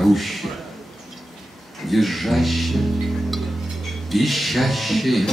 рвущие, визжащие, пищащие,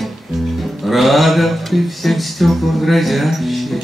Рогатки всем стеклам грозящие,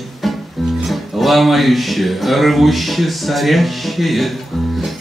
Ломающие, рвущие, сорящие,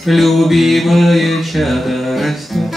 Любимое чадо растет.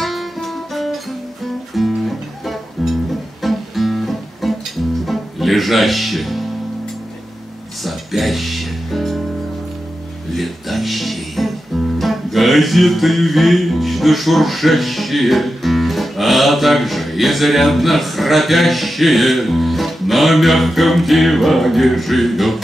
Лежащие, сопящие, летащие, Газеты вечно шуршащие, А также изрядно храпящие На мягком диване живет.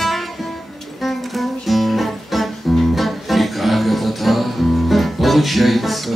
И как это так получается,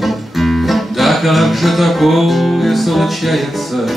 Да как же такое случается,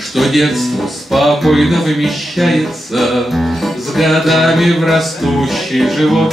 Что детство спокойно вымещается С годами в растущий живот.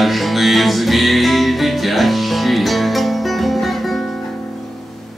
Бумажные змеи летящие,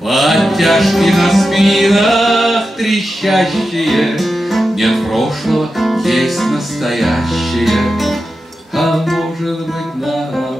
Подтяжки на спинах трещащие, Нет прошлого, есть настоящее, А может быть наоборот.